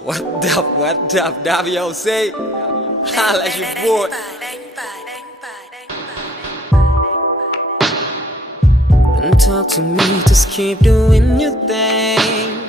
What up, what up, WC? Holla at your boy. Don't talk to me, just keep doing your thing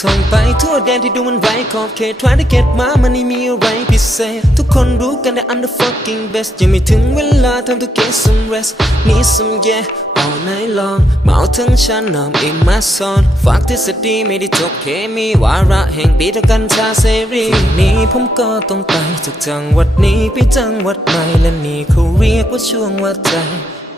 ท่องไปทั่วแดนที่ดูมันไร้ขอบเขต try to get my money มีอะไรพิเศษ ทุกคนรู้กันแต่ I'm the fucking best ยังไม่ถึงเวลาทำ to get some rest need some yeah all night long เมาทั้งฉันนอนอินมาซอนฝากทฤษฎีไม่ได้จบเคมีวาระแห่งปีตะกันชาเสรีนี้ผมก็ต้องไปจากจังหวัดนี้ไปจังหวัดใหม่และนี่เขาเรียกว่าช่วงวัดใจ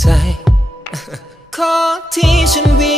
ใจขอที่ฉันวิน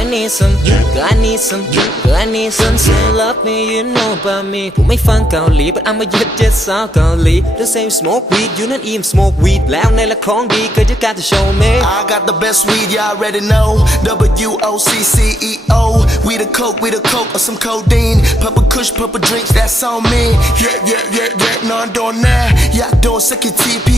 I need some Girl, I need some Girl, I need some Say love me you know about me ผมไม่ฟังเกาหลี but I'm a jet jet สาวเกาหลี The same smoke weed you not even smoke weed แล้วในละของดีก็จะการจะ show me I got the best weed, you already know. W O C C E O. We the coke, we the coke, or some codeine. Purple kush, purple drinks, that's on me. Yeah, yeah, yeah, yeah, no, I'm doing that. Yeah, doing sick of TP,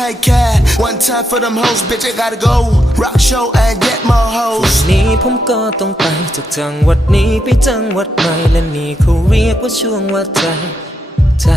hey cat. One time for them hoes, bitch, I gotta go. Rock show and ผมก็ต้องไป จากจังหวัดนี้ไปจังหวัดใหม่และนี่เขาเรียกว่าช่วงวัดใจ ใจ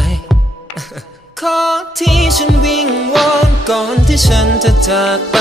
ขอที่ฉันวิงวอนก่อนที่ฉันจะจากไป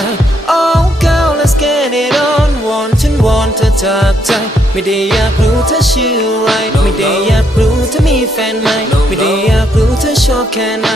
Oh girl let's get it on วอนฉันวอนเธอจากใจ ไม่ได้อยากรู้เธอชื่ออะไร ไม่ได้อยากรู้เธอมีแฟนไหม ไม่ได้อยากรู้เธอชอบแค่ไหน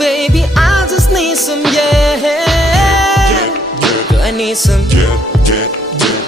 Baby I just need some yeah Girl I need some Yeah, yeah, yeah, Girl I need some yeah, yeah,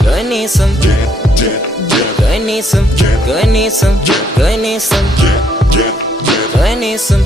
I need some. I need some. I need some. I need some. I need some.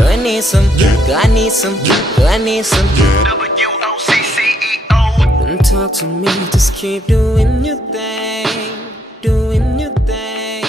I need some. I need some. I need some. W O C C E O. Don't talk to me, just keep doing your thing, doing your thing.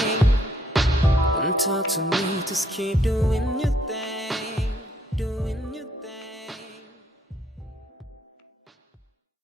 Don't talk to me, just keep doing your